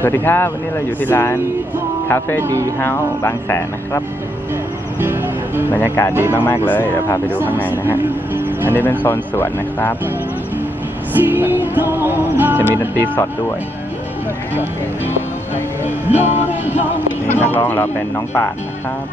สวัสดีครับ วันนี้เราอยู่ที่ร้านคาเฟ่ดีเฮาส์บางแสนนะครับ บรรยากาศดีมากๆเลยเดี๋ยวพาไปดูข้างในนะฮะอันนี้เป็นโซนสวนนะครับ จะมีดนตรีสดด้วย นี่นักร้องของเราเป็นน้องป่านนะครับ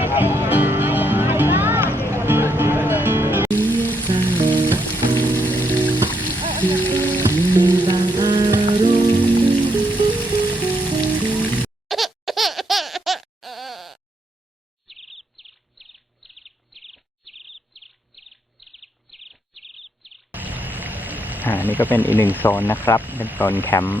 อ่านี่ก็เป็นอีกหนึ่งโซนนะครับ เป็นโซนแคมป์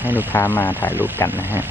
ให้ลูกค้ามาถ่ายรูปกันนะฮะ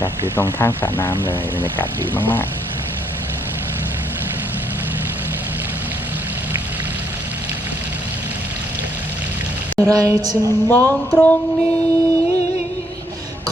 จัดอยู่ตรงข้างสระน้ำเลยบรรยากาศดีมากอะไรจะมองตรงนี้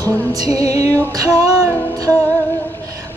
คนที่อยู่ข้างเธอ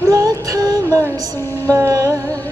รักเธอมาเสมอ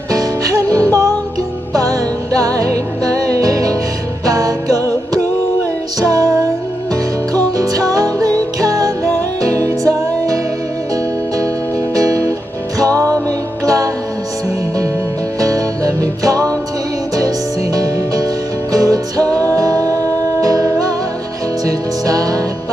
จะจากไป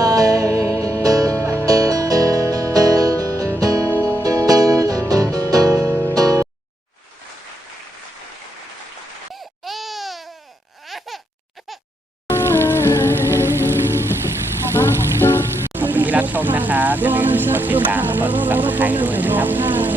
ขอบคุณที่รับชมนะครับอย่าลืมกดติดตามและกด subscribe ด้วยนะครับ